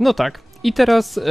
No tak. I teraz e,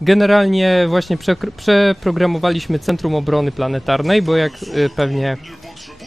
generalnie właśnie przeprogramowaliśmy Centrum Obrony Planetarnej, bo jak e, pewnie,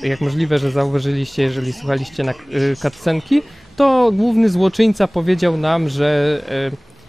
jak możliwe, że zauważyliście, jeżeli słuchaliście na cutscenki, to główny złoczyńca powiedział nam, że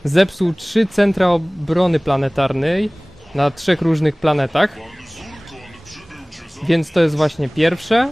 e, zepsuł trzy centra obrony planetarnej na trzech różnych planetach. Więc to jest właśnie pierwsze.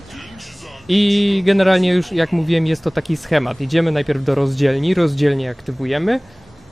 I generalnie już, jak mówiłem, jest to taki schemat. Idziemy najpierw do rozdzielni, rozdzielnie aktywujemy,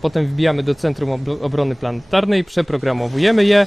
potem wbijamy do Centrum Ob- Obrony Planetarnej, przeprogramowujemy je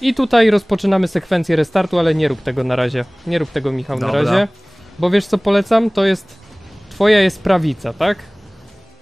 i tutaj rozpoczynamy sekwencję restartu, ale nie rób tego na razie. Nie rób tego, Michał, na Dobra. razie. Bo wiesz co polecam? To jest... Twoja jest prawica, tak?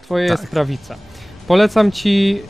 Twoja Tak. jest prawica. Polecam ci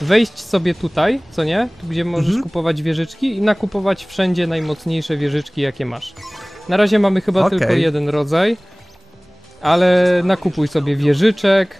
y, wejść sobie tutaj, co nie? Tu, gdzie możesz Mhm. kupować wieżyczki i nakupować wszędzie najmocniejsze wieżyczki, jakie masz. Na razie mamy chyba Okej. tylko jeden rodzaj, ale nakupuj sobie wieżyczek,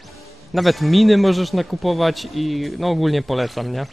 nawet miny możesz nakupować i no ogólnie polecam, nie?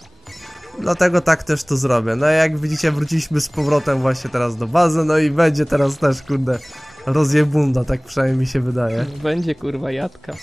Dlatego tak też to zrobię. No jak widzicie, wróciliśmy z powrotem właśnie teraz do bazy, no i będzie teraz też, kurde, rozjebunda, tak przynajmniej mi się wydaje. Będzie kurwa jadka.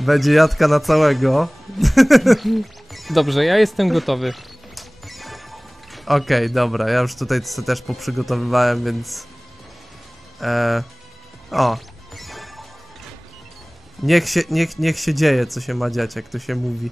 Będzie jadka na całego. Dobrze, ja jestem gotowy. Okej, dobra, ja już tutaj sobie też poprzygotowywałem, więc... E... O. Niech się, niech, niech się dzieje, co się ma dziać, jak to się mówi.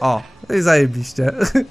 O, no i zajebiście.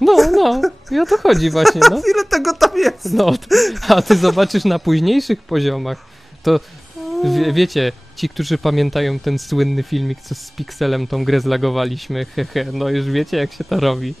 No, no, i o to chodzi właśnie, no. Ile tego tam jest? No, a ty zobaczysz na późniejszych poziomach, to wie, wiecie, ci, którzy pamiętają ten słynny filmik, co z Pixelem tą grę zlagowaliśmy, hehe, no już wiecie jak się to robi.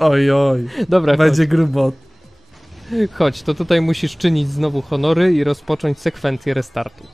Oj, oj, Dobra, będzie grubo. Chodź, to tutaj musisz czynić znowu honory i rozpocząć sekwencję restartu.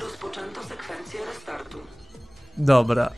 Rozpoczęto sekwencję restartu. Dobra.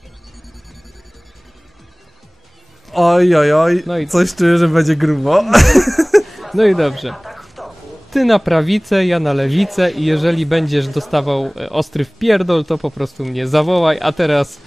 Oj, oj, oj, No i- coś czuję, że będzie grubo. No i dobrze. Atak w toku. Ty na prawicę, ja na lewicę i jeżeli będziesz dostawał e, ostry wpierdol, to po prostu mnie zawołaj, a teraz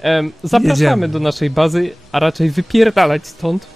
em, zapraszamy Jedziemy. do naszej bazy, a raczej wypierdalać stąd.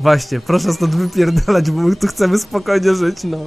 Właśnie, proszę stąd wypierdalać, bo my tu chcemy spokojnie żyć. No.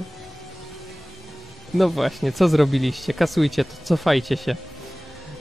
No właśnie, co zrobiliście? Kasujcie to, cofajcie się.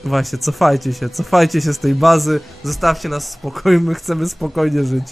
Właśnie, cofajcie się, cofajcie się z tej bazy, zostawcie nas w spokoju, my chcemy spokojnie żyć.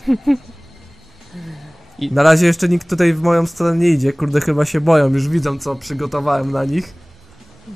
I- Na razie jeszcze nikt tutaj w moją stronę nie idzie, kurde chyba się boją, już widzą co przygotowałem na nich.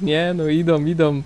Nie, no idą, idą.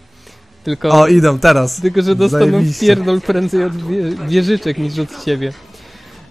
Tylko, O, idą teraz. tylko że dostaną zajebiście. wpierdol prędzej od wie, wieżyczek niż od ciebie.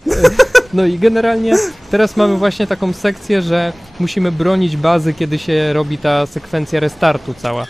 E, No i generalnie teraz mamy właśnie taką sekcję, że musimy bronić bazy, kiedy się robi ta sekwencja restartu cała.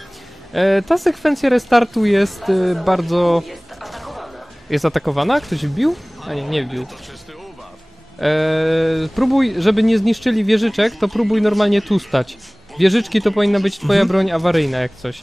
E, ta sekwencja restartu jest e, bardzo... Jest atakowana. Ktoś wbił? A nie, nie wbił. Eee, próbuj, żeby nie zniszczyli wieżyczek, to próbuj normalnie tu stać. Wieżyczki to powinna być twoja Mhm. broń awaryjna jak coś.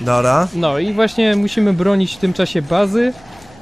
Dobra, No i właśnie musimy bronić w tym czasie bazy.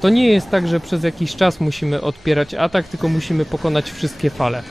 To nie jest tak, że przez jakiś czas musimy odpierać atak, tylko musimy pokonać wszystkie fale.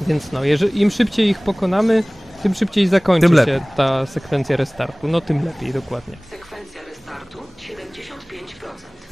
Więc no, jeżeli, im szybciej ich pokonamy, tym szybciej zakończy Tym się ta sekwencja restartu. No tym lepiej, dokładnie. Sekwencja restartu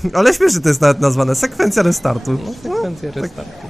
75%. ale śmiesznie to jest nawet nazwane, sekwencja restartu. No, sekwencja restartu.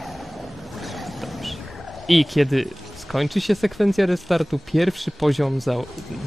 Dobrze. I kiedy skończy się sekwencja restartu, pierwszy poziom za,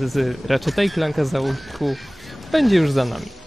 z Ratcheta i Clanka załogu będzie już za nami.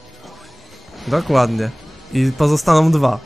Dokładnie. I pozostaną dwa.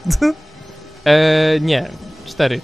Eee, nie, cztery.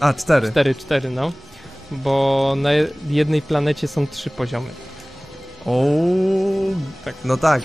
A, cztery. Cztery, cztery, no. Bo na jednej planecie są trzy poziomy. O, Tak. no tak.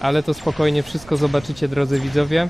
Ale to spokojnie wszystko zobaczycie, drodzy widzowie.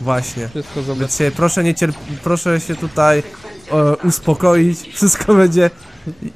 Właśnie. Wszystko zobaczycie. Proszę nie cierp... proszę się tutaj e, uspokoić, wszystko będzie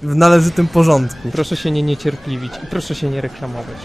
w należytym porządku. Proszę się nie niecierpliwić i proszę się nie reklamować.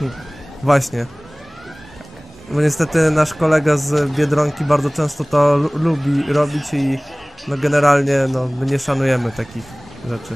Właśnie. Bo niestety nasz kolega z Biedronki bardzo często to lu- lubi robić i no generalnie no my nie szanujemy takich rzeczy.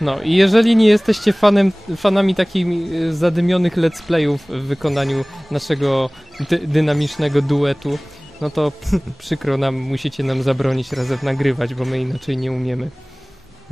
No i jeżeli nie jesteście fanem, fanami takich y, zadymionych let's playów w wykonaniu naszego dy dynamicznego duetu, no to przykro nam, musicie nam zabronić razem nagrywać, bo my inaczej nie umiemy.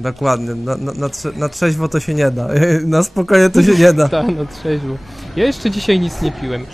Dokładnie, na, na, na, trze- na trzeźwo to się nie da, na spokojnie to się nie da. Ta, no trzeźwo. Ja jeszcze dzisiaj nic nie piłem.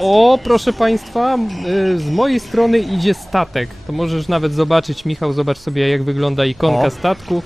O, proszę państwa, y, z mojej strony idzie statek. To możesz nawet zobaczyć, Michał, zobacz sobie jak wygląda ikonka O. statku.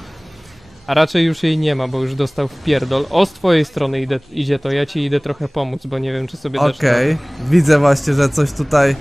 A raczej już jej nie ma, bo już dostał w pierdol. O, z twojej strony idę, idzie to, ja ci idę trochę pomóc, bo nie wiem, czy sobie dasz Okej, widzę właśnie, że coś tutaj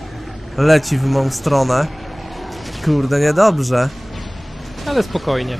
leci w mą stronę. Kurde, niedobrze. Ale spokojnie.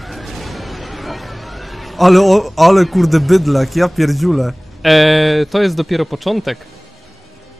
Ale, o, ale kurde bydlak, ja pierdziule. Eee, to jest dopiero początek.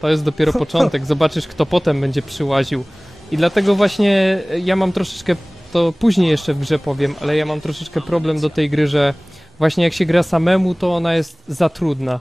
To jest dopiero początek. Zobaczysz, kto potem będzie przyłaził. I dlatego właśnie ja mam troszeczkę, to później jeszcze w grze powiem, ale ja mam troszeczkę problem do tej gry, że właśnie jak się gra samemu, to ona jest za trudna.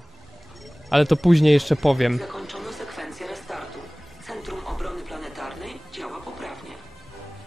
Ale to później jeszcze powiem. Zakończono sekwencję restartu. Centrum Obrony Planetarnej działa poprawnie.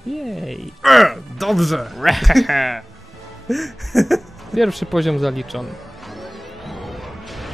Jej. Dobrze. Pierwszy poziom zaliczony.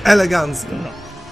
Elegancko.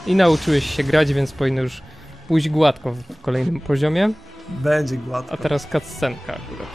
I nauczyłeś się grać, więc powinno już pójść gładko w kolejnym poziomie. Będzie gładko. A teraz cutscenka akurat.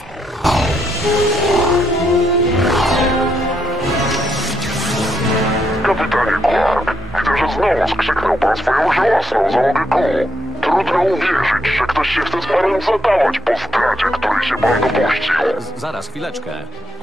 Kapitanie Quark, widzę, że znowu skrzyknął pan swoją żałosną załogę kół. Trudno uwierzyć, że ktoś się chce z panem zadawać po zdradzie, której się pan dopuścił. Z- Zaraz, chwileczkę.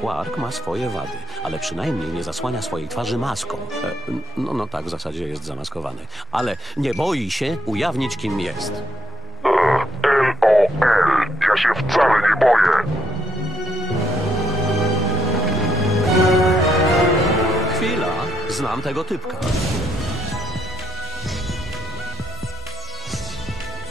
Quark ma swoje wady, ale przynajmniej nie zasłania swojej twarzy maską. E, no, no tak, w zasadzie jest zamaskowany. Ale nie boi się ujawnić, kim jest. L-O-L. Ja się wcale nie boję. Chwila, znam tego typka.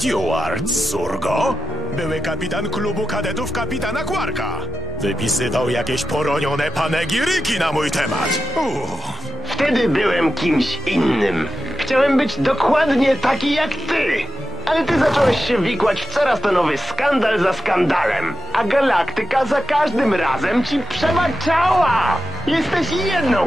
Stewart Surgo? Były kapitan klubu kadetów kapitana Quarka. Wypisywał jakieś poronione panegiryki na mój temat. Uff. Wtedy byłem kimś innym. Chciałem być dokładnie taki jak ty. Ale ty zacząłeś się wikłać w coraz to nowy skandal za skandalem. A galaktyka za każdym razem ci przebaczała. Jesteś jedną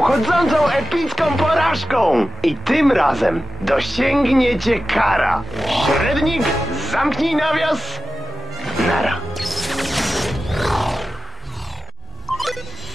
chodzącą epicką porażką. I tym razem dosięgnie cię kara. Średnik, zamknij nawias. Nara.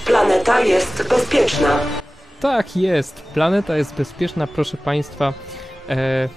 Planeta jest bezpieczna. Tak jest, planeta jest bezpieczna, proszę Państwa. E,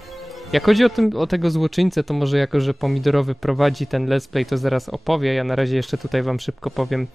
jak chodzi o, tym, o tego złoczyńcę, to może jako, że Pomidorowy prowadzi ten let's play, to zaraz opowie. Ja na razie jeszcze tutaj Wam szybko powiem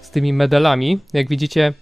z tymi medalami. Jak widzicie,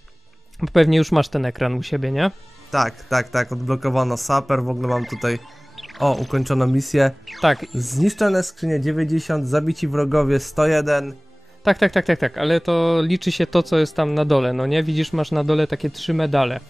pewnie już masz ten ekran u siebie, nie? Tak, tak, tak, odblokowano saper, w ogóle mam tutaj... O, ukończono misję. Tak, Zniszczone skrzynie 90, zabici wrogowie 101. tak, tak, tak, tak, tak, ale to liczy się to, co jest tam na dole, no nie? Widzisz, masz na dole takie trzy medale.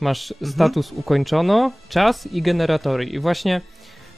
Masz status ukończono, czas i generatory. I właśnie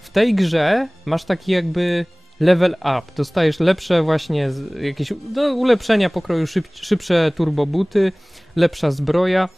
w tej grze masz taki jakby level up. Dostajesz lepsze właśnie jakieś do ulepszenia pokroju, szyb, szybsze turbobuty, lepsza zbroja,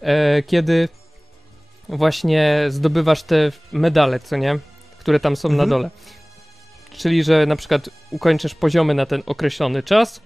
e, kiedy właśnie zdobywasz te medale, co nie? Które tam są na Mhm. dole. Czyli, że na przykład ukończysz poziomy na ten określony czas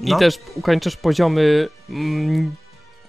i No. też ukończysz poziomy mm,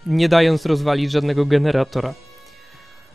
nie dając rozwalić żadnego generatora.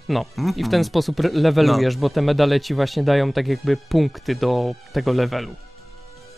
No, i w ten Mhm. sposób levelujesz, bo te medale ci właśnie dają tak jakby punkty do tego levelu.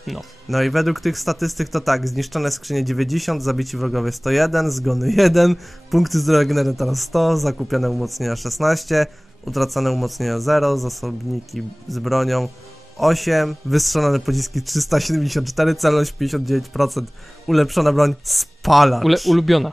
No, No i według tych statystyk to tak, zniszczone skrzynie 90, zabici wrogowie 101, zgony 1, punkty zdrowia generatora 100, zakupione umocnienia 16, utracone umocnienia 0, zasobniki z bronią 8, wystrzelone pociski 374, celność 59%, ulepszona broń spalacz. Ule- ulubiona,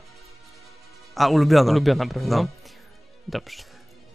A, ulubiona. ulubiona broń, no. No. Dobrze.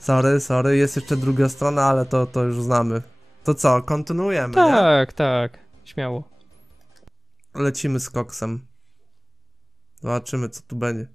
Sorry, sorry, jest jeszcze druga strona, ale to, to już znamy. To co, kontynuujemy, nie? Tak, tak, śmiało. Lecimy z koksem. Zobaczymy, co tu będzie.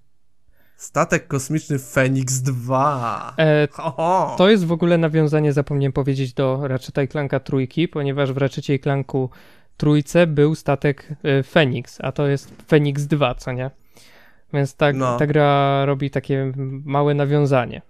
Statek kosmiczny Phoenix 2. E. To jest w ogóle nawiązanie, zapomniałem powiedzieć, do Ratcheta i Clanka trójki, ponieważ w Ratchetie i Clanku trójce był statek e, Phoenix, a to jest Phoenix 2, co nie? Więc tak, No. ta gra robi takie małe nawiązanie.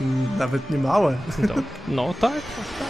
Mm, Nawet nie małe. Do, no tak, tak, tak.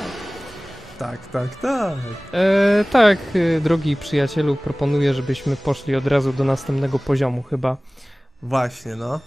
Tak, tak, tak. E, tak, e, drogi przyjacielu, proponuję, żebyśmy poszli od razu do następnego poziomu chyba. Właśnie, no.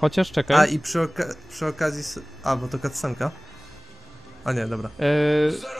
Chociaż czekaj. A i przy, oka- przy okazji... A, bo to cutscenka. A nie, dobra.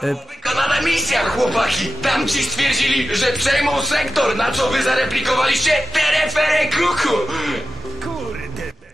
E, Wykonana misja, chłopaki! Tam ci stwierdzili, że przejmą sektor, na co wy zareplikowaliście terefere kuku!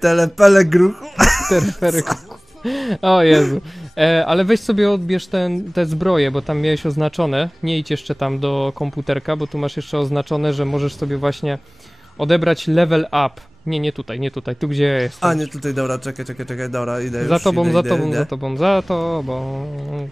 Telepele gruchu. Tereferyku. O Jezu. E, ale weź sobie odbierz ten, te zbroje, bo tam miałeś oznaczone. Nie idź jeszcze tam do komputerka, bo tu masz jeszcze oznaczone, że możesz sobie właśnie odebrać level up. Nie, nie tutaj, nie tutaj, tu gdzie ja jestem. A nie tutaj, dobra, czekaj, czekaj, czekaj, dobra, idę już, za tobą, idę, za idę, tobą, idę. za tobą, za tobą.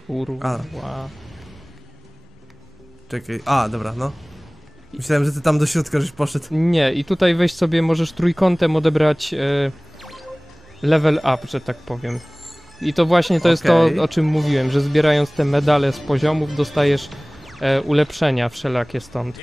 Kurwa. Czekaj, a, dobra, no. Myślałem, że ty tam do środka żeś poszedł. Nie, i tutaj weź sobie, możesz trójkątem odebrać e, level up, że tak powiem. I to właśnie to jest Okej. to, o czym mówiłem, że zbierając te medale z poziomów dostajesz e, ulepszenia wszelakie stąd.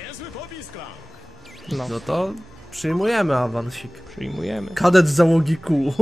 No, No to przyjmujemy awansik. przyjmujemy. Kadet załogi Q,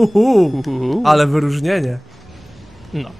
ale wyróżnienie. No.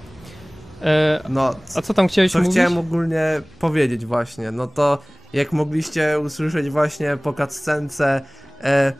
E, No, a co tam chciałeś co mówić? chciałem ogólnie powiedzieć właśnie, no to jak mogliście usłyszeć właśnie po cutscence, e,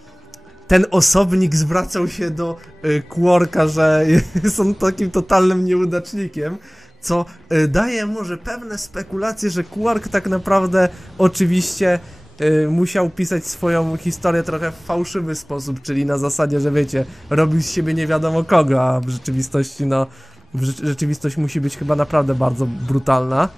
ten osobnik zwracał się do e, Quarka, że jest on takim totalnym nieudacznikiem, co e, daje może pewne spekulacje, że Quark tak naprawdę oczywiście e, musiał pisać swoją historię trochę w fałszywy sposób, czyli na zasadzie, że wiecie, robił z siebie nie wiadomo kogo, a w rzeczywistości no w rze- rzeczywistość musi być chyba naprawdę bardzo brutalna,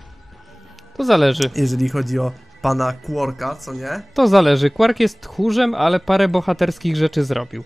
To zależy. jeżeli chodzi o pana Quarka, co nie? To zależy. Quark jest tchórzem, ale parę bohaterskich rzeczy zrobił.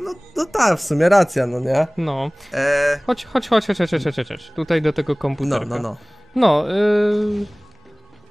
No, no tak, w sumie racja, no nie? No. Eee, Chodź, chodź, chodź, chodź, chodź, chodź, chodź, chodź. Tutaj do tego no, komputerka. no, no. No, yy...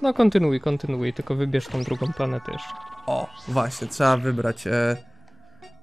no kontynuuj, kontynuuj, tylko wybierz tą drugą planetę jeszcze. O, właśnie, trzeba wybrać. E,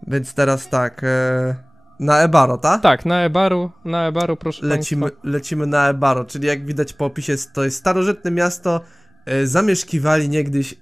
więc teraz tak, e, na Ebaro, tak? Tak, na Ebaru, na Ebaru proszę Lecimy, państwa. lecimy na Ebaro, czyli jak widać po opisie, to jest starożytne miasto. E, zamieszkiwali niegdyś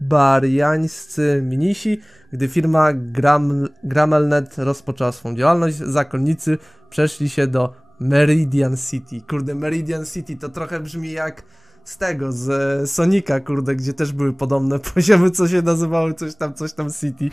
ebariańscy minisi. Gdy firma Gram, Gramelnet rozpoczęła swą działalność, zakonnicy przeszli się do Meridian City. Kurde, Meridian City to trochę brzmi jak z tego, z e, Sonika, kurde, gdzie też były podobne poziomy, co się nazywały coś tam, coś tam City.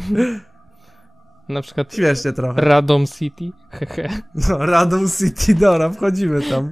Na przykład Śmiesznie trochę. Radom City. No, Radom City, dobra, wchodzimy tam.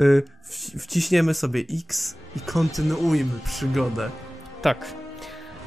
Y, wci- wciśniemy sobie X i kontynuujmy przygodę. Tak.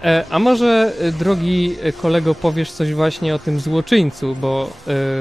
E, a może, e, drogi e, kolego, powiesz coś właśnie o tym złoczyńcu, bo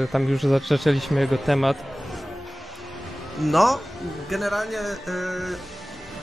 e, tam już za- zaczęliśmy jego temat. No, generalnie y,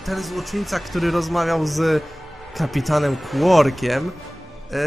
ten złoczyńca, który rozmawiał z kapitanem Quarkiem,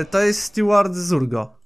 y, to jest Steward Zurgo.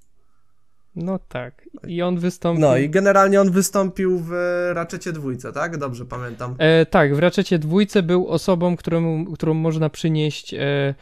No tak. I on wystąpił... No i generalnie on wystąpił w Raczecie dwójce, tak? Dobrze pamiętam. E, tak, w Ratchetie dwójce był osobą, któremu, którą można przynieść e,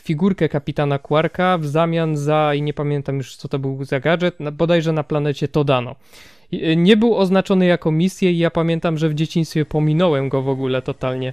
figurkę kapitana Quarka w zamian za, i nie pamiętam już co to był za gadżet, na, bodajże na planecie Todano. E, nie był oznaczony jako misję i ja pamiętam, że w dzieciństwie pominąłem go w ogóle totalnie.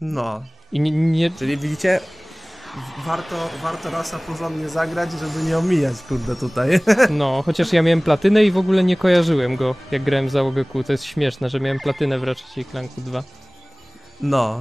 No, I nie, nie, czyli widzicie, warto, warto rasa porządnie zagrać, żeby nie omijać, kurde, tutaj. no, chociaż ja miałem platynę i w ogóle nie kojarzyłem go, jak grałem za Q. To jest śmieszne, że miałem platynę w Ratchetie i Clanku 2. No.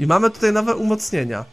I mamy tutaj nowe umocnienia.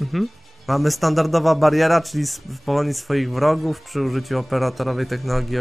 Mhm. Mamy standardowa bariera, czyli s- powolnić swoich wrogów przy użyciu operatorowej technologii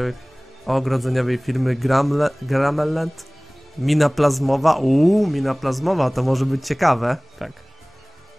ogrodzeniowej firmy Gramle, Grameland. Mina plazmowa, uuu, mina plazmowa, to może być ciekawe. Tak.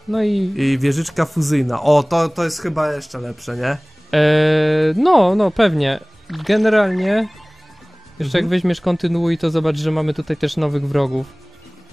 No i I wieżyczka fuzyjna, o, to, to jest chyba jeszcze lepsze, nie? Eee, no, no, pewnie. Generalnie, jeszcze jak Mhm. weźmiesz kontynuuj, to zobacz, że mamy tutaj też nowych wrogów.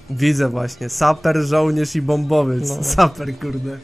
Widzę właśnie, saper, żołnierz i bombowiec. No. Saper, kurde.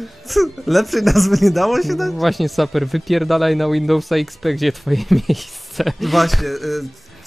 Lepszej nazwy nie dało się dać? Właśnie, Saper, wypierdalaj na Windowsa XP, gdzie twoje miejsce. Właśnie, y,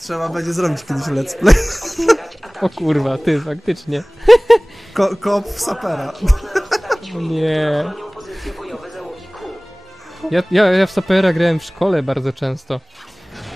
trzeba będzie zrobić kiedyś let's play. O kurwa, ty, faktycznie. Ko koop w sapera. Nie. bronią pozycje bojowe załogi Q. Ja, ja, ja w Sapera grałem w szkole bardzo często.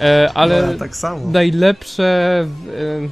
E, ale No, ja tak samo. najlepsze, e,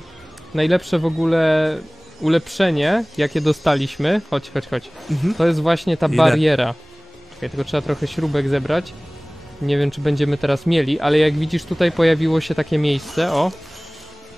najlepsze w ogóle ulepszenie, jakie dostaliśmy, chodź, chodź, chodź, Mhm. to jest właśnie ta Ile? bariera. Czekaj, tylko trzeba trochę śrubek zebrać. Nie wiem, czy będziemy teraz mieli, ale jak widzisz, tutaj pojawiło się takie miejsce, o,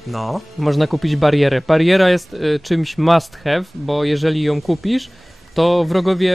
No. można kupić barierę. Bariera jest y, czymś must have, bo jeżeli ją kupisz, to wrogowie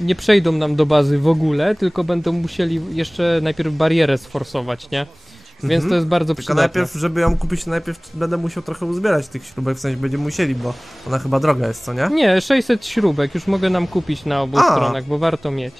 nie przejdą nam do bazy w ogóle, tylko będą musieli jeszcze najpierw barierę sforsować, nie? Więc Mhm. to jest bardzo Tylko przydatne. najpierw, żeby ją kupić, najpierw będę musiał trochę uzbierać tych śrubek, w sensie będziemy musieli, bo ona chyba droga jest, co nie? Nie, 600 śrubek już mogę nam kupić na obu A. stronach, bo warto mieć.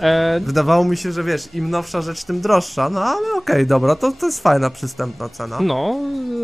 E, Wydawało mi się, że wiesz, im nowsza rzecz, tym droższa, no ale okej, dobra, to, to jest fajna, przystępna cena. no,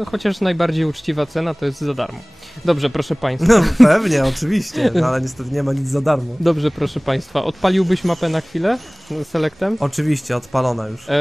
chociaż najbardziej uczciwa cena to jest za darmo. Dobrze, proszę Państwa. No pewnie, oczywiście, no, ale niestety nie ma nic za darmo. Dobrze, proszę Państwa. Odpaliłbyś mapę na chwilę? z Selectem? Oczywiście, odpalona już. E,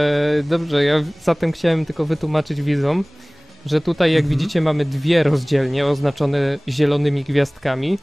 dobrze, ja zatem chciałem tylko wytłumaczyć widzom, że tutaj jak Mhm. widzicie mamy dwie rozdzielnie oznaczone zielonymi gwiazdkami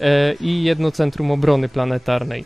e, i jedno centrum obrony planetarnej.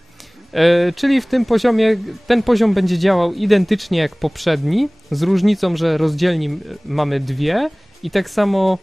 E, czyli w tym poziomie, ten poziom będzie działał identycznie jak poprzedni, z różnicą, że rozdzielni mamy dwie i tak samo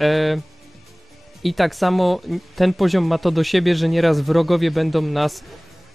e, i tak samo ten poziom ma to do siebie, że nieraz wrogowie będą nas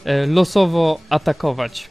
e, losowo atakować.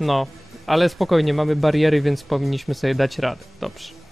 No, ale spokojnie, mamy bariery, więc powinniśmy sobie dać radę. Dobrze.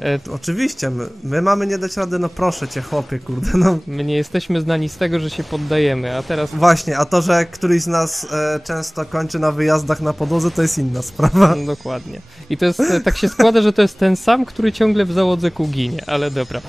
E, Oczywiście, my, my mamy nie dać rady, no proszę cię, chłopie, kurde, no. my nie jesteśmy znani z tego, że się poddajemy, a teraz Właśnie, a to, że któryś z nas e, często kończy na wyjazdach na podłodze, to jest inna sprawa. No, dokładnie. I to jest, e, tak się składa, że to jest ten sam, który ciągle w załodze kół ginie, ale dobra.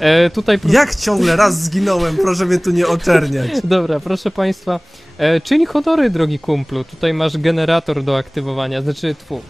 E, tutaj... Jak ciągle raz zginąłem, proszę mnie tu nie oczerniać. Dobra, proszę Państwa, e, czyń honory, drogi kumplu. Tutaj masz generator do aktywowania, znaczy, tfu,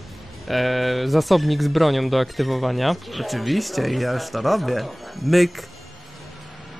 e, zasobnik z bronią do aktywowania. Oczywiście, i ja już to robię. Myk.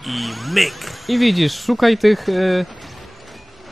I myk. I widzisz, szukaj tych. Y,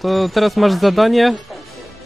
to teraz masz zadanie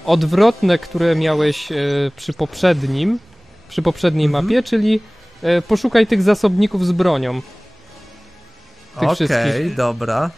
odwrotne, które miałeś y, przy poprzednim, przy poprzedniej Mhm. mapie, czyli y, poszukaj tych zasobników z bronią. Tych Okej, wszystkich. dobra.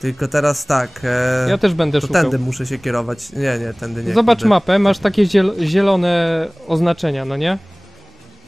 Tylko teraz tak, e, Ja też będę to szukał. tędy muszę się kierować. Nie, nie, tędy nie. Zobacz kurde. mapę, masz takie ziel zielone oznaczenia, no nie?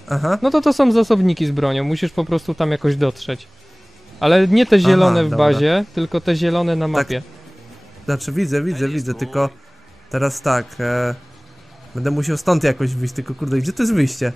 Aha, No to to są zasobniki z bronią, musisz po prostu tam jakoś dotrzeć. Ale nie te zielone w dobra. Tak. bazie, tylko te zielone na mapie. znaczy widzę, widzę, widzę, tylko teraz tak, e, będę musiał stąd jakoś wyjść, tylko kurde, gdzie to jest wyjście?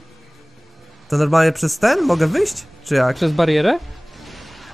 To normalnie przez ten mogę wyjść? Czy jak? Przez barierę?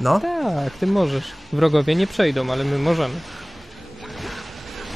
No, Tak, ty możesz. Wrogowie nie przejdą, ale my możemy.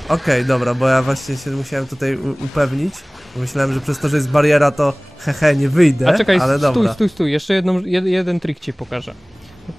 okej, dobra, bo ja właśnie się musiałem tutaj upewnić. Myślałem, że przez to, że jest bariera, to hehe, nie wyjdę, A czekaj, ale stój, dobra. stój, stój, jeszcze jedną, jed, jeden trik ci pokażę.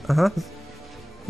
Aha,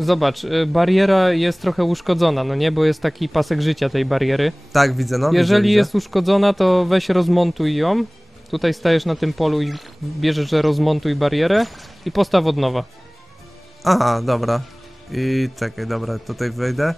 Zobacz, y, bariera jest trochę uszkodzona, no nie, bo jest taki pasek życia tej bariery. tak, widzę, no. Jeżeli widzę, jest uszkodzona, to weź rozmontuj ją. Tutaj stajesz na tym polu i bierzesz, że rozmontuj barierę i postaw od nowa. Aha, dobra. I czekaj, dobra, tutaj wejdę.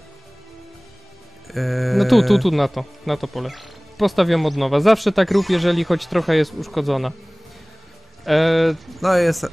Eee, No tu, tu, tu, na to, na to pole. Postaw ją od nowa. Zawsze tak rób, jeżeli choć trochę jest uszkodzona. E, No jest.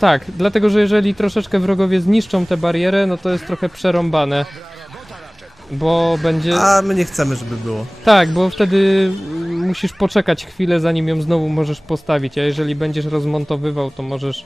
tak, dlatego, że jeżeli troszeczkę wrogowie zniszczą tę barierę, no to jest trochę przerąbane. Bo będzie... A my nie chcemy, żeby było. Tak, bo wtedy musisz poczekać chwilę, zanim ją znowu możesz postawić, a jeżeli będziesz rozmontowywał, to możesz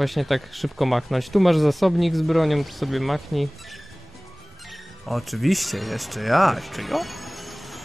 właśnie tak szybko machnąć. Tu masz zasobnik z bronią, to sobie machnij. Oczywiście, jeszcze ja. Jeszcze ja?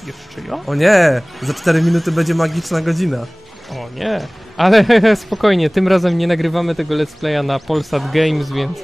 Jeszcze ja? O nie! Za 4 minuty będzie magiczna godzina. O nie, ale spokojnie, tym razem nie nagrywamy tego let's playa na Polsat Games, więc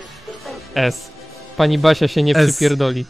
S. Pani Basia się nie S. przypierdoli.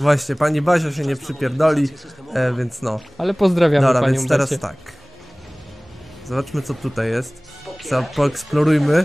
Właśnie, pani Basia się nie przypierdoli, e, więc no. Ale pozdrawiamy Dobra, panią więc teraz Basię. tak. Zobaczmy co tutaj jest. Co, poeksplorujmy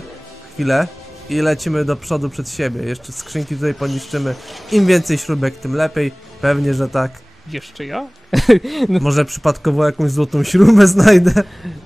chwilę i lecimy do przodu przed siebie. Jeszcze skrzynki tutaj poniszczymy. Im więcej śrubek, tym lepiej. Pewnie, że tak. Jeszcze ja? Może przypadkowo jakąś złotą śrubę znajdę.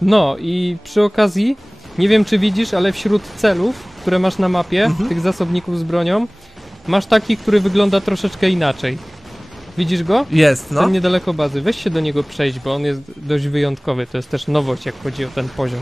No i przy okazji, nie wiem czy widzisz, ale wśród celów, które masz na mapie, Mhm. tych zasobników z bronią, masz taki, który wygląda troszeczkę inaczej. Widzisz go? Jest, no. Ten niedaleko bazy. Weź się do niego przejść, bo on jest dość wyjątkowy. To jest też nowość, jak chodzi o ten poziom.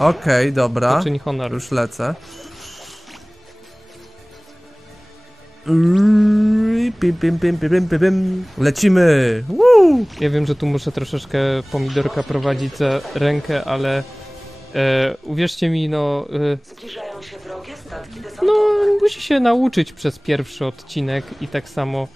Okej, dobra. To czyni honor. Już lecę. Pim, pim, pim, pim, pim, pim. Lecimy! Woo! Ja wiem, że tu muszę troszeczkę pomidorka prowadzić za rękę, ale e, uwierzcie mi, no, e, Zbliżają się wrogie statki desantowe. no musi się nauczyć przez pierwszy odcinek i tak samo.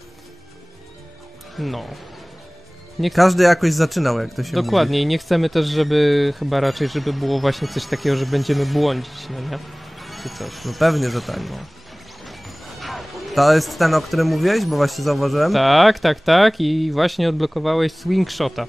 No. Nie ch- Każdy jakoś zaczynał, jak to się dokładnie i nie chcemy też, żeby chyba raczej, żeby było właśnie coś takiego, że będziemy błądzić, no nie? Czy coś. mówi. No pewnie, że tak. To jest ten, o którym mówiłeś, bo właśnie zauważyłem. Tak, tak, tak i właśnie odblokowałeś swing shota.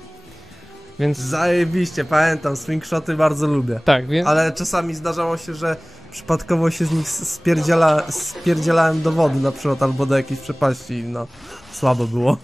Więc Zajebiście, pamiętam, swingshoty bardzo lubię. tak, więc Ale czasami zdarzało się, że przypadkowo się z nich spierdziela, spierdzielałem do wody na przykład, albo do jakiejś przepaści, no słabo było.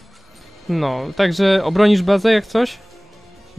No, także obronisz bazę jak coś?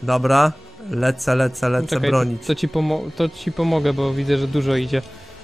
Dobra, lecę, lecę, lecę Czekaj, bronić. To, to, ci to ci pomogę, bo widzę, że dużo idzie.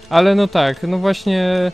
Ale no tak, no właśnie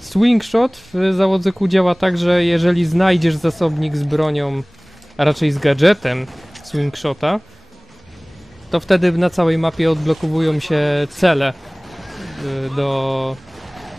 swing shot w załodze kół działa tak, że jeżeli znajdziesz zasobnik z bronią, a raczej z gadżetem swing shota, to wtedy na całej mapie odblokowują się cele y, do,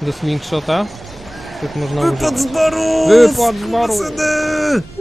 do swing których można Wypad użyć. z baru! Wypad z baru!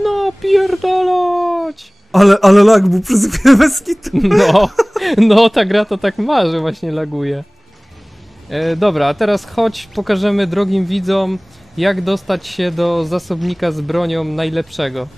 No pierdolać! Ale, ale lag był przez chwilę bez kitu. No, no ta gra to tak ma, że właśnie laguje. E, dobra, a teraz chodź, pokażemy drogim widzom, jak dostać się do zasobnika z bronią najlepszego.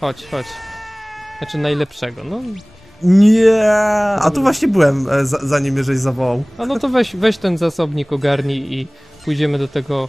Chodź, chodź. Znaczy najlepszego, no. Nie! A tu właśnie byłem, e, za, zanim żeś zawołał. A no to weź, weź ten zasobnik, ogarnij i pójdziemy do tego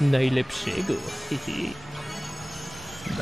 najlepszego.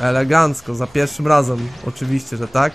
Elegancko, za pierwszym razem. Oczywiście, że tak.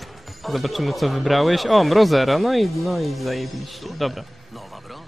Zobaczymy co wybrałeś. O, Mrozera, no i, no i zajebiście. Dobra. Nowa broń.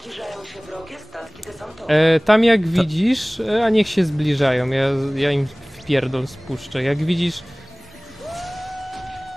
Zbliżają się wrogie statki desantowe. E, tam jak widzisz, e, a niech się zbliżają, ja, ja im wpierdol spuszczę. Jak widzisz,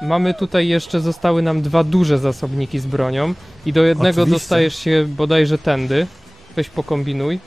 mamy tutaj jeszcze, zostały nam dwa duże zasobniki z bronią i do jednego Oczywiście. dostajesz się bodajże tędy. Weź pokombinuj,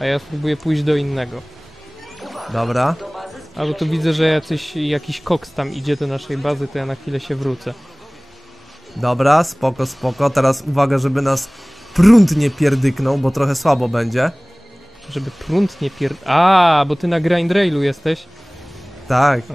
a ja spróbuję pójść do innego. Dobra. Zbliża Albo tu widzę, że jacyś, jakiś koks tam idzie do naszej bazy, to ja na chwilę się wrócę. Dobra, spoko, spoko. Teraz uwaga, żeby nas prąd nie pierdyknął, bo trochę słabo będzie. Żeby prąd nie pierd... A, bo ty na grind railu jesteś. Tak. A,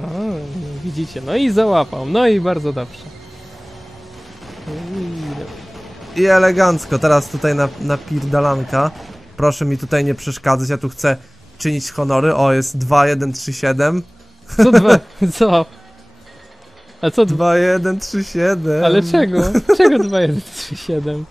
widzicie, no i załapał, no i bardzo dobrze. I- I elegancko. Teraz tutaj na, na pirdalanka. Proszę mi tutaj nie przeszkadzać, ja tu chcę czynić honory. O, jest 2, 1, 3, 7. Co dwa, co? A co dwa? 2, 1, 3, 7. Ale czego? Czego 2, 1, 3, 7?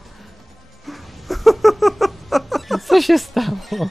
Co się stało?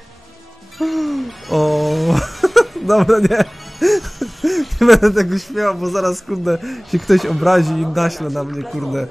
O, dobra, nie. Nie będę tego śmiał, bo zaraz, kurde, się ktoś obrazi i naśle na mnie, kurde,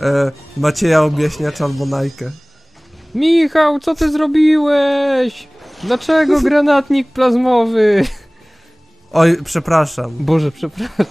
e, Macieja objaśniacza albo Najkę. Michał, co ty zrobiłeś? Dlaczego granatnik plazmowy? Oj, przepraszam. Boże, przepraszam.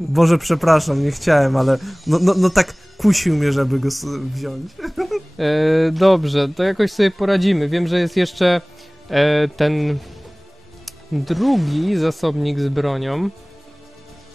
Boże, przepraszam, nie chciałem, ale no, no, no tak kusił mnie, żeby go wziąć. E, dobrze, to jakoś sobie poradzimy. Wiem, że jest jeszcze e, ten drugi zasobnik z bronią.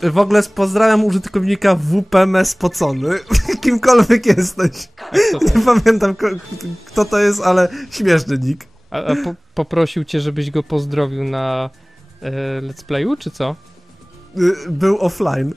W ogóle pozdrawiam użytkownika WPM spocony, kimkolwiek jesteś. Nie pamiętam kto to jest, ale śmieszny nick. A, a po, poprosił cię, żebyś go pozdrowił na e, let's playu, czy co? Y, Był offline.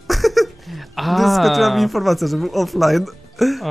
Wyskoczyła mi informacja, że był offline.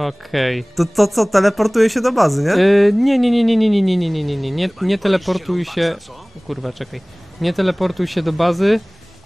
okej. To, to co, teleportuje się do bazy, nie? E, Nie, nie, nie, nie, nie, nie, nie, nie, nie, nie, nie, nie, nie teleportuj się. O kurwa, czekaj. Nie teleportuj się do bazy,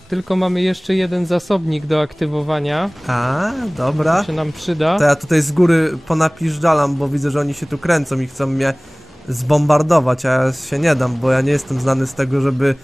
tylko mamy jeszcze jeden zasobnik do aktywowania. A, dobra. się nam przyda. To ja tutaj z góry ponapiżdżalam, bo widzę, że oni się tu kręcą i chcą mnie zbombardować, a ja się nie dam, bo ja nie jestem znany z tego, żeby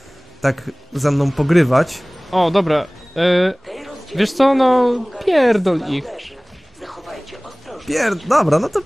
tak ze mną pogrywać. O, dobra. Rozdzielni wiesz co, no pierdol ich. leży. Zachowajcie ostrożność. Pier... Dobra, no to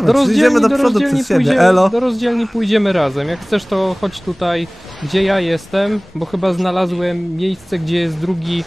Do tyle, rozdzielni, do do przodu rozdzielni, przez siebie, pójdzie, elo. do rozdzielni pójdziemy razem. Jak chcesz, to chodź tutaj, gdzie ja jestem, bo chyba znalazłem miejsce, gdzie jest drugi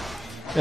e,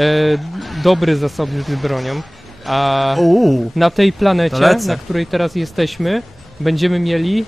dobry zasobnik z bronią. A Uuu, na tej planecie, na której teraz jesteśmy, będziemy mieli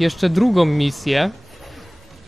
jeszcze drugą misję,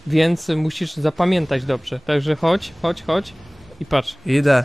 więc musisz zapamiętać dobrze. Także chodź, chodź, chodź i patrz. idę.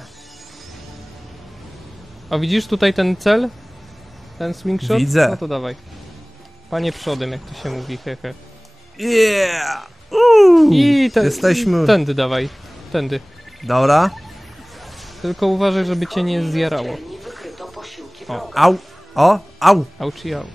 A widzisz tutaj ten cel? Ten swing shot? Widzę. No to dawaj. Panie przodem, jak to się mówi, hehe. Yeah! Uuu. I te, Jesteśmy. i tędy dawaj. Tędy. Dobra. Tylko uważaj, żeby cię nie zjarało. O. Au. O, au. Auć i auć.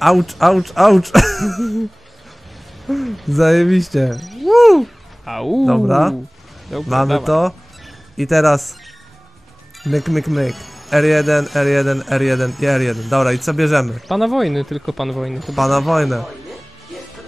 Aucz, aucz, aucz. Zajebiście. Au. Dobra. Dobra, Mamy dawaj. to. I teraz myk, myk, myk. R1, R1, R1 i R1. Dobra, i co bierzemy? Pana wojny, tylko pan wojny. To... Pana wojnę.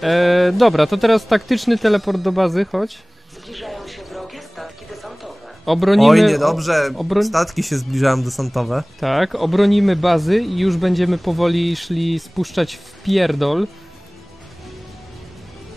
E, dobra, to teraz taktyczny teleport do bazy, chodź. Zbliżają się wrogie statki desantowe. Obronimy... Oj, niedobrze. obro- Statki się zbliżają desantowe. Tak, obronimy bazy i już będziemy powoli szli spuszczać w pierdol.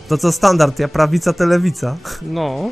To co standard, ja prawica, telewica. No,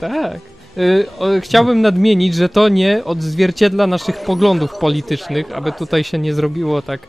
tak. Y, chciałbym nadmienić, że to nie odzwierciedla naszych poglądów politycznych, aby tutaj się nie zrobiło tak.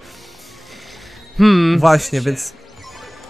Hmm, Właśnie, więc,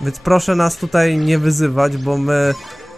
więc proszę nas tutaj nie wyzywać, bo my,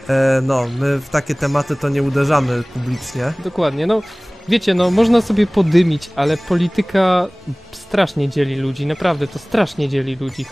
e, no, my w takie tematy to nie uderzamy publicznie. dokładnie. No, wiecie, no, można sobie podymić, ale polityka strasznie dzieli ludzi, naprawdę, to strasznie dzieli ludzi.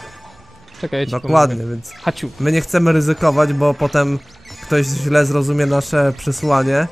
Czekaj, ja ci Dokładnie, pomogę. więc Haciu. my nie chcemy ryzykować, bo potem ktoś źle zrozumie nasze przesłanie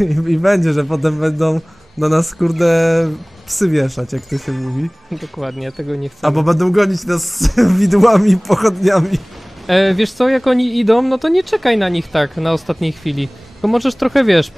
i, i będzie, że potem będą na nas, kurde, psy wieszać, jak to się mówi. Dokładnie, tego nie chcę. Albo będą gonić nas widłami i pochodniami. E, wiesz co, jak oni idą, no to nie czekaj na nich tak na ostatniej chwili. Tylko możesz trochę, wiesz.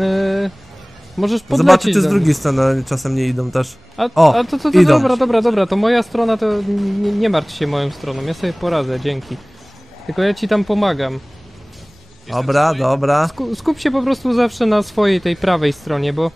E, możesz podlecieć Zobaczy, czy z drugiej strony czasem nie idą też. A, O, a to, to, to idą. dobra, dobra, dobra, to moja strona to nie, nie martw się moją stroną, ja sobie poradzę, dzięki. Tylko ja ci tam pomagam. Dobra, dobra. Sku, skup się po prostu zawsze na swojej tej prawej stronie, bo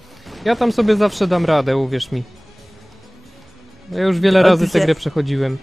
ja tam sobie zawsze dam radę, uwierz mi. Ja już wiele razy tę grę przechodziłem.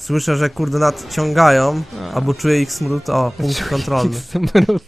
Słyszę, że kurde nadciągają, A. albo czuję ich smród. O, punkt kontrolny. Smród.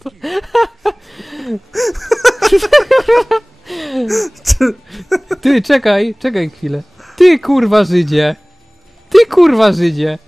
Ty, czekaj, czekaj chwilę. Ty kurwa Żydzie. Ty kurwa Żydzie.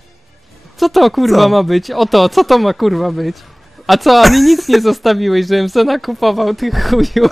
Co to kurwa Co? ma być? Oto, co to ma kurwa być? A co, a mi nic nie zostawiłeś, żebym se nakupował tych chujów.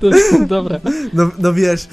to, dobra. No, no wiesz, y,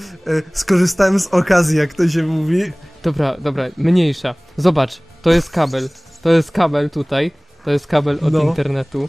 skorzystałem z okazji, jak to się mówi. Dobra, dobra, mniejsza. Zobacz, to jest kabel. To jest kabel tutaj. To jest kabel od No. internetu.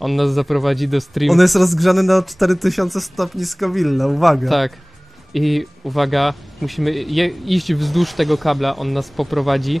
On nas zaprowadzi do streamu. On jest rozgrzany na 4000 stopni Scoville, uwaga. Tak. I uwaga, musimy je, iść wzdłuż tego kabla, on nas poprowadzi,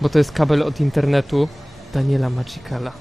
bo to jest kabel od internetu Daniela Magicala.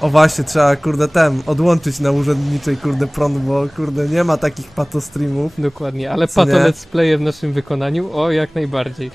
O właśnie, trzeba kurde tem, odłączyć na urzędniczej kurde prąd, bo kurde nie ma takich patostreamów. Dokładnie, ale pato nie? let's playe w naszym wykonaniu, o jak najbardziej.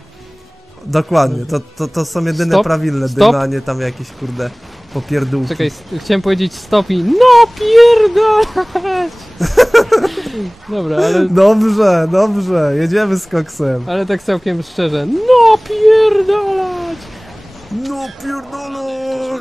Dokładnie, to, to, to są jedyne Stop, prawilne stop. dymy, a nie tam jakieś kurde popierdółki. Czekaj, chciałem powiedzieć stop i no pierdolać! Dobra, ale, Dobrze, dobrze, jedziemy z koksem. ale tak całkiem szczerze, no pierdolać! No pierdolę!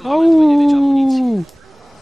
Au!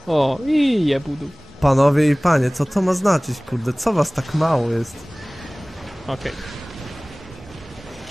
O, i jebudu. Panowie i panie, co to ma znaczyć, kurde, co was tak mało jest? Okej.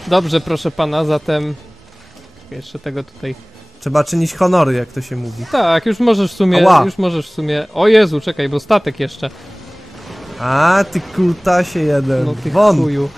Dobrze, proszę pana, zatem... Jeszcze tego tutaj... Trzeba czynić honory, jak to się mówi. Tak, już możesz w sumie, Ała. już możesz w sumie... O Jezu, czekaj, bo statek jeszcze. A, ty kutasie jeden. No ty Won, chuju.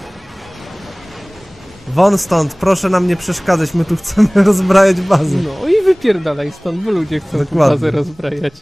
Won stąd, proszę nam nie przeszkadzać, my tu chcemy rozbrajać bazę. No i wypierdalaj stąd, bo ludzie chcą Dokładnie. bazę rozbrajać.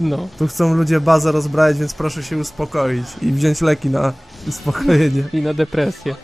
No, Tu chcą ludzie bazę rozbrajać, więc proszę się uspokoić i wziąć leki na uspokojenie. i na depresję.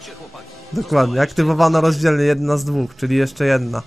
Dokładnie, aktywowano rozdzielnie jedna z dwóch, czyli jeszcze jedna.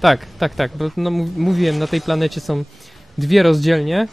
Tak, tak, tak, bo no, mów- mówiłem, na tej planecie są dwie rozdzielnie.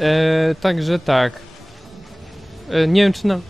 E, także tak. E, nie wiem, czy nam...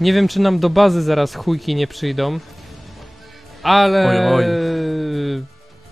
Nie wiem, czy nam do bazy zaraz chujki nie przyjdą. Ale... Oj, oj.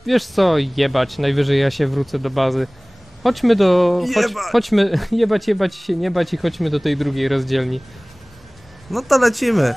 Wiesz co, jebać, najwyżej ja się wrócę do bazy. Chodźmy do... Chodź, Jebać. chodźmy, jebać, jebać się, nie bać i chodźmy do tej drugiej rozdzielni. No to lecimy.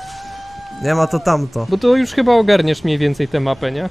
Nie ma to tamto. Bo to już chyba ogarniesz mniej więcej tę mapę, nie?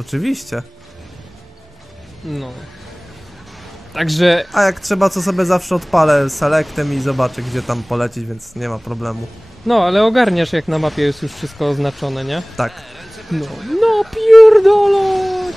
Oczywiście. No. Także A jak trzeba, to sobie zawsze odpalę selectem i zobaczę, gdzie tam polecieć, więc nie ma problemu. No, ale ogarniasz jak na mapie jest już wszystko oznaczone, nie? Tak. No, no pierdolać!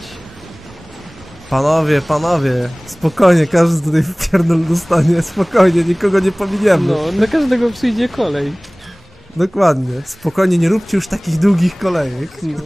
Panowie, panowie, spokojnie, każdy tutaj wpierdol dostanie, spokojnie, nikogo nie pominiemy. No, na każdego przyjdzie kolej. Dokładnie, spokojnie, nie róbcie już takich długich kolejek. No.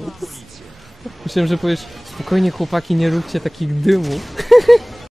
Myślałem, że powiesz, spokojnie chłopaki, nie róbcie takich dymów.